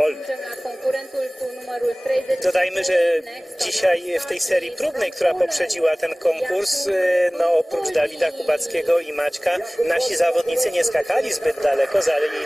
wolny. Dodajmy, że dzisiaj w tej serii próbnej, która poprzedziła ten konkurs, y, no oprócz Dawida Kubackiego i Maćka, nasi zawodnicy nie skakali zbyt daleko, zajęli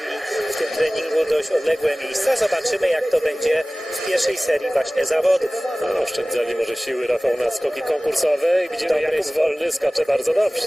w tym treningu dość odległe miejsca. Zobaczymy, jak to będzie w pierwszej serii właśnie zawodów. No, oszczędzali może siły Rafał na skoki konkursowe i widzimy Dobry skok. Wolny skacze bardzo dobrze.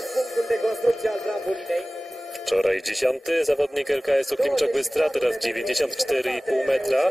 Wczoraj dziesiąty zawodnik LKS-u Klimczak Bystra, teraz 94,5 metra.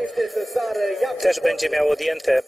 Też będzie miał odjęte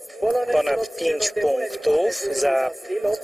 ponad 5 punktów za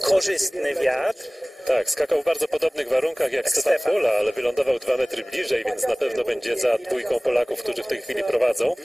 korzystny wiatr. Tak, skakał w bardzo podobnych warunkach jak Stefan Stefan. Fula, ale wylądował dwa metry bliżej, więc na pewno będzie za dwójką Polaków, którzy w tej chwili prowadzą.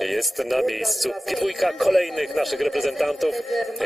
Jest na miejscu dwójka kolejnych naszych reprezentantów.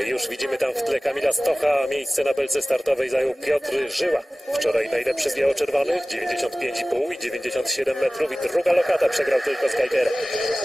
Już widzimy tam w tle Kamila Stocha. Miejsce na belce startowej zajął Piotr Żyła. Wczoraj najlepszy z biało-czerwonych, 95,5 i 97 metrów i druga lokata przegrał tylko Skyker.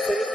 Ale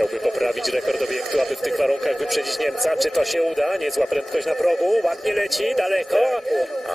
musiałby poprawić rekord obiektu, aby w tych warunkach wyprzedzić Niemca. Czy to się uda? Niezła prędkość na progu, ładnie leci, daleko,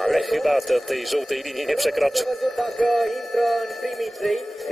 ale chyba to tej żółtej linii nie przekroczy.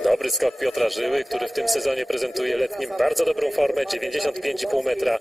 Dobry skok Piotra Żyły, który w tym sezonie prezentuje letnim bardzo dobrą formę, 95,5 metra.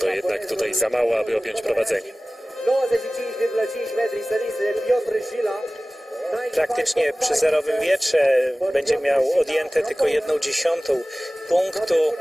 To jednak tutaj za mało, aby objąć prowadzenie. 95,5 metri sărise Piotr Jila. Praktycznie przy zerowym wietrze będzie miał odjęte tylko jedną dziesiątą punktu.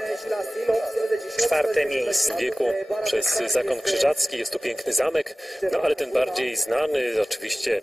Czwarte miejsce. W wieku przez zakon krzyżacki jest tu piękny zamek, no ale ten bardziej znany oczywiście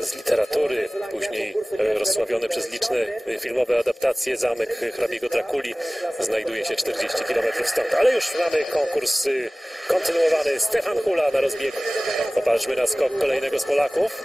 z literatury, później rozsławiony przez liczne filmowe adaptacje, zamek hrabiego Drakuli znajduje się 40 km stąd. Ale już mamy konkurs y, kontynuowany. Stefan Hula na rozbiegu. Popatrzmy na skok kolejnego z Polaków.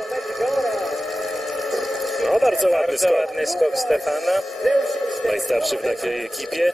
Bardzo ładny Bardzo skok. ładny skok Stefana. Najstarszy w takiej ekipie.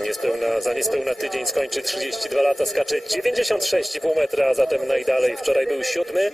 Niespełna, za niespełna tydzień skończy 32 lata, skacze 96,5 metra, a zatem najdalej. Wczoraj był siódmy.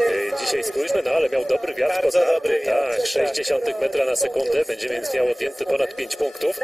E, Dzisiaj spójrzmy, no ale miał dobry wiatr. Bardzo dobry wiatr, Tak, 60 metra na sekundę. Będzie więc miał odjęty ponad 5 punktów.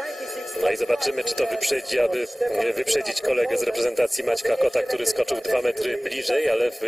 No i zobaczymy, czy to wyprzedzi, aby e, wyprzedzić kolegę z reprezentacji Maćka Kota, który skoczył 2 metry bliżej, ale w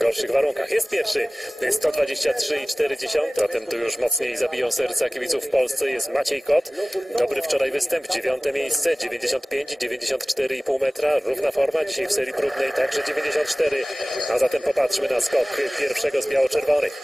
gorszych warunkach. Jest pierwszy. 123,4. Zatem tu już mocniej zabiją serca kibiców w Polsce. Jest Maciej Kot. Dobry wczoraj występ, dziewiąte miejsce, 95, 94,5 metra. Równa forma dzisiaj w serii próbnej, także 94. A zatem popatrzmy na skok pierwszego z biało-czerwonych.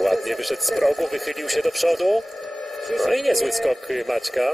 Ładnie wyszedł z progu, wychylił się do przodu. No i niezły skok Maćka.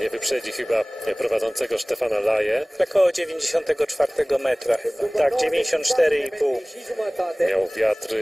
Nie wyprzedzi chyba prowadzącego Stefana Laje. Około 94 metra chyba. Tak, 94,5. Miał wiatr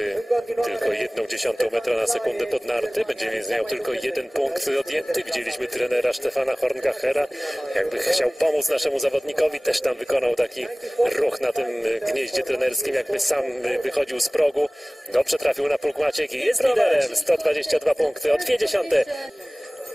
tylko jedną dziesiątą metra na sekundę pod narty. Będzie więc miał tylko jeden punkt odjęty. Widzieliśmy trenera Stefana Horngachera. Jakby chciał pomóc naszemu zawodnikowi, też tam wykonał taki ruch na tym gnieździe trenerskim, jakby sam wychodził z progu. Dobrze trafił na próg Maciek i jest liderem. 122 punkty, o dwie dziesiąte.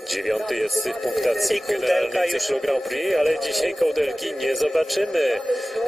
Dziewiąty jest w punktacji generalnej cyklu Grand Prix, ale dzisiaj kołdelki nie zobaczymy.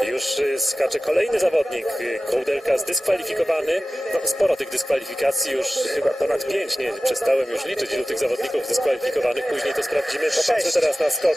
Już skacze kolejny zawodnik. Kołdelka zdyskwalifikowany. No, sporo tych dyskwalifikacji, już chyba ponad pięć. Nie przestałem już liczyć, ilu tych zawodników zdyskwalifikowanych. Później to sprawdzimy. Popatrzmy teraz na skok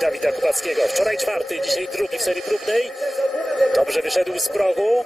Dawida Kubackiego. Wczoraj czwarty, dzisiaj drugi w serii próbnej. Dobrze wyszedł z progu.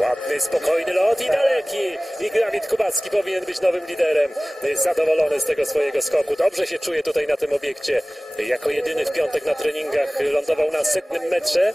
Ładny, spokojny lot i daleki. I Dawid Kubacki powinien być nowym liderem. Zadowolony z tego swojego skoku. Dobrze się czuje tutaj na tym obiekcie. Jako jedyny w piątek na treningach lądował na setnym metrze.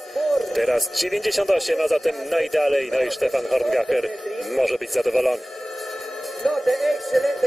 Teraz 98, a zatem najdalej. No i Stefan Horngacher może być zadowolony.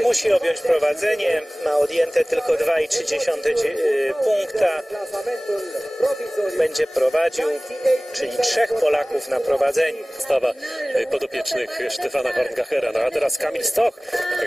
Musi objąć prowadzenie. Ma odjęte tylko 2,3 dzie- punkta. Będzie prowadził, czyli trzech Polaków na prowadzeniu. Stawa e, podopiecznych Stefana Horngachera. No a teraz Kamil Stoch,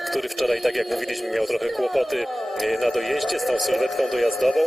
który wczoraj, tak jak mówiliśmy, miał trochę kłopoty e, na dojeździe z tą sylwetką dojazdową.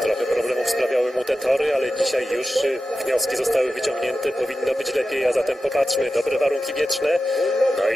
Trochę problemów sprawiały mu te tory, ale dzisiaj już e, wnioski zostały wyciągnięte. Powinno być lepiej, a zatem popatrzmy. Dobre warunki wietrzne.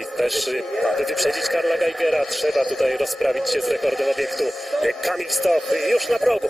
I też, aby wyprzedzić Karla Geigera, trzeba tutaj rozprawić się z rekordem obiektu. Kamil Stoch już na progu.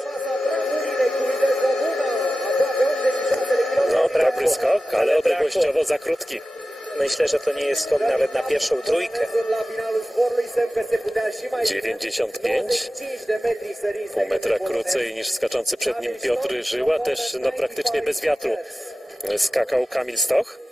No, Dobry skok, ale odległościowo za krótki. Myślę, że to nie jest skok nawet na pierwszą trójkę. La finalul sporului semn că se putea și mai 95 5 de metri sărise pół metra krócej niż skaczący przed nim Piotr Żyła, też no, praktycznie bez wiatru skakał Kamil Stoch.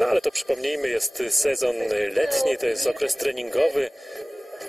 No ale to przypomnijmy, jest sezon letni, to jest okres treningowy.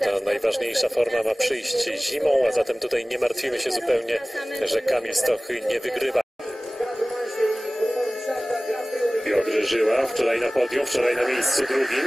Ta najważniejsza forma ma przyjść zimą, a zatem tutaj nie martwimy się zupełnie, że Kamil Stoch nie wygrywa. Piotr Żyła, wczoraj na podium, wczoraj na miejscu drugim.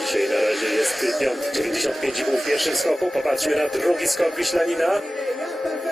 Dzisiaj na razie jest piąty, 95,5 w pierwszym skoku. Popatrzmy na drugi skok Wiślanina.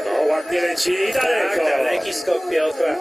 No, ładnie leci i Tak, daleko. daleki skok Piotra.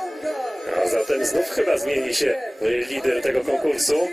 A zatem znów chyba zmieni się lider tego konkursu.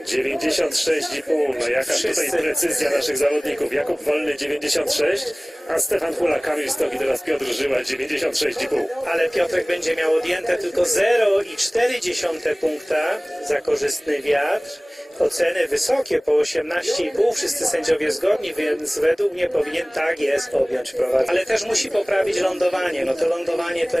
96,5. No jaka tutaj precyzja naszych zawodników. Jakub Wolny 96, a Stefan Hula, Kamil Stok i teraz Piotr Żyła 96,5. Ale Piotrek będzie miał odjęte tylko 0,4 punkta za korzystny wiatr. Oceny wysokie po 18,5, wszyscy sędziowie zgodni, więc według mnie powinien tak jest objąć prowadzenie. Ale też musi poprawić lądowanie. No to lądowanie to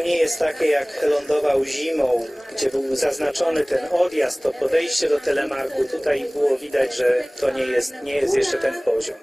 nie jest takie jak lądował zimą, gdzie był zaznaczony ten odjazd, to podejście do telemarku. Tutaj było widać, że to nie jest, nie jest jeszcze ten poziom.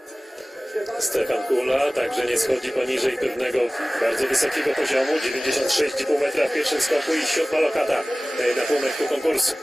Stefan Kula także nie schodzi poniżej pewnego bardzo wysokiego poziomu. 96,5 metra w pierwszym skoku i siódma lokata e, na półmetku konkursu.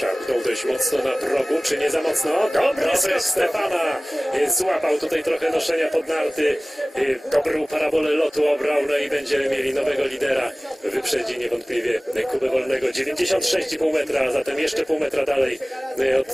Szarpnął dość mocno na progu, czy nie za mocno? Dobry skok Stefana! E, Złapał tutaj trochę noszenia pod narty. E, Dobrą parabolę lotu obrał, no i będziemy mieli nowego lidera. Wyprzedzi niewątpliwie Kubę Wolnego. 96,5 metra, a zatem jeszcze pół metra dalej e, od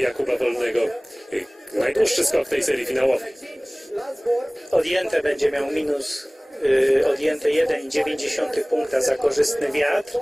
Jakuba Wolnego. Najdłuższy skok tej serii finałowej. Odjęte będzie miał minus, y, odjęte 1,9 punkta za korzystny wiatr.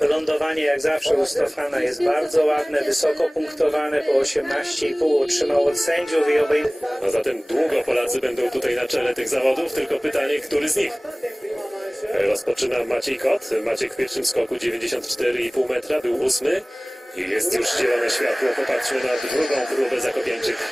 Lądowanie jak zawsze u Stefana jest bardzo ładne, wysoko punktowane, po 18,5 otrzymał od sędziów i obej... A zatem długo Polacy będą tutaj na czele tych zawodów, tylko pytanie, który z nich? Rozpoczyna Maciej Kot. Maciek w pierwszym skoku 94,5 metra, był ósmy. I jest już zielone światło. Popatrzmy na drugą próbę Zakopiańczyka.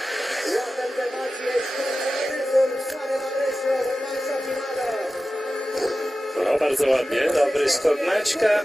Bardzo ładnie. Dobry skok Maćka.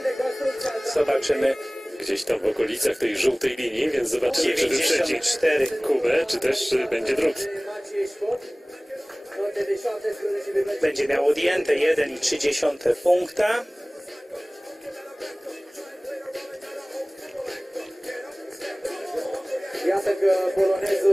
Zobaczymy. Gdzieś tam w okolicach tej żółtej linii, więc zobaczymy, czy wyprzedzi 94. Kubę, czy też y, będzie drugi. Będzie miał odjęte 1,3 punkta.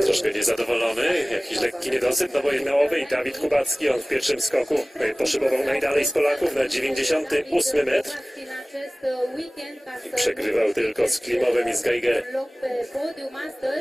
Troszkę niezadowolony, jakiś lekki niedosyt nowojednałowy i Dawid Kubacki, on w pierwszym skoku e, poszybował najdalej z Polaków na 98 metr. Przegrywał tylko z Klimowem i z Geiger.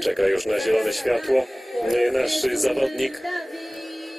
Czeka już na zielone światło e, nasz zawodnik.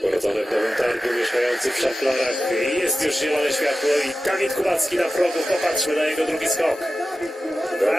Urodzony w Nowym Targu, mieszkający w Szaflarach. I Jest już zielone światło i Dawid Kubacki na progu. Popatrzmy na jego drugi skok.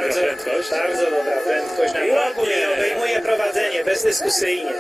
Bardzo, prędkość. bardzo dobra prędkość na ładnie. obejmuje prowadzenie bezdyskusyjnie.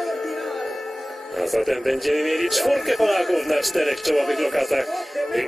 A zatem będziemy mieli czwórkę Polaków na czterech czołowych lokatach.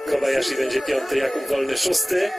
Kobayashi będzie piąty, Jakub Wolny szósty.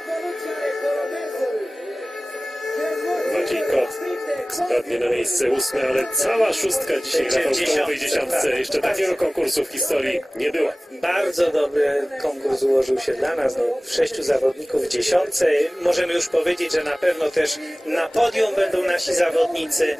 Spadnie na miejsce ósme, ale cała szóstka dzisiaj na w czołowej dziesiątce. Jeszcze takiego konkursu w historii nie było. Bardzo dobry konkurs ułożył się dla nas. No, sześciu zawodników w dziesiątce. Możemy już powiedzieć, że na pewno też na podium będą nasi zawodnicy.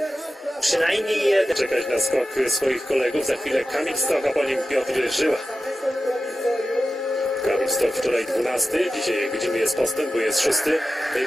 Przynajmniej jeden. Czekać na skok swoich kolegów. Za chwilę Kamil Stok, a po nim Piotr Żyła. Stok wczoraj 12, dzisiaj jak widzimy jest postęp, bo jest szósty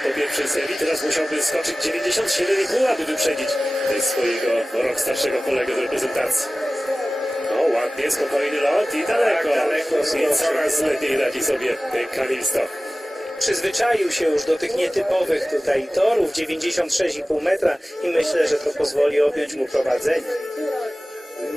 po pierwszej serii. Teraz musiałby skoczyć 97,5, aby wyprzedzić swojego rok starszego kolegę z reprezentacji. No ładnie, spokojny lot i daleko. Tak, daleko I coraz lepiej radzi sobie Kamil Stok. Przyzwyczaił się już do tych nietypowych tutaj torów 96,5 metra i myślę, że to pozwoli objąć mu prowadzenie.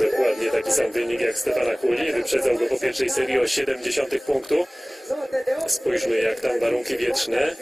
Dokładnie taki sam wynik jak Stefana Kuli. Wyprzedzał go po pierwszej serii o 0,7 punktu. Spójrzmy jak tam warunki wietrzne.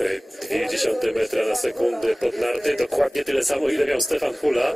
E, Dwie dziesiąte metra na sekundę pod narty. Dokładnie tyle samo ile miał Stefan Hula.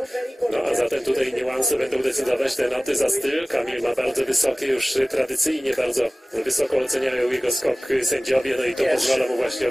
No a zatem tutaj niuanse będą decydować te noty za styl. Kamil ma bardzo wysokie, już e, tradycyjnie bardzo wysoko oceniają jego skok e, sędziowie. No i to Pierwszy. pozwala mu właśnie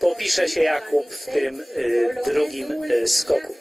Popisze się Jakub w tym y, drugim y, skoku.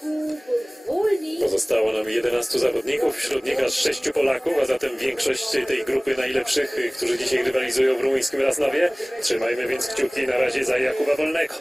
Pozostało nam 11 zawodników, wśród nich aż 6 Polaków, a zatem większość tej grupy najlepszych, którzy dzisiaj rywalizują w rumuńskim Rasnowie. Trzymajmy więc kciuki na razie za Jakuba Wolnego.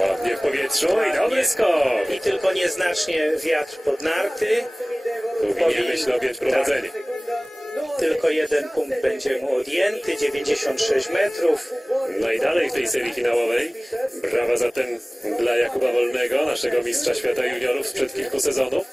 Ładnie w powietrzu i dobry skok. I tylko nieznacznie wiatr pod narty. Powinien myślę objąć prowadzenie. Tylko jeden punkt będzie mu odjęty, 96 metrów. Najdalej w tej serii finałowej Brawa zatem dla Jakuba Wolnego, naszego mistrza świata juniorów sprzed kilku sezonów.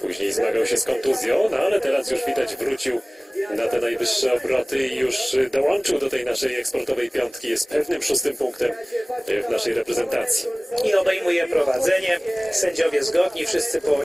Później zmagał się z kontuzją, no ale teraz już widać wrócił na te najwyższe obroty i już dołączył do tej naszej eksportowej piątki. Jest pewnym szóstym punktem w naszej reprezentacji. I obejmuje prowadzenie. Sędziowie zgodni, wszyscy po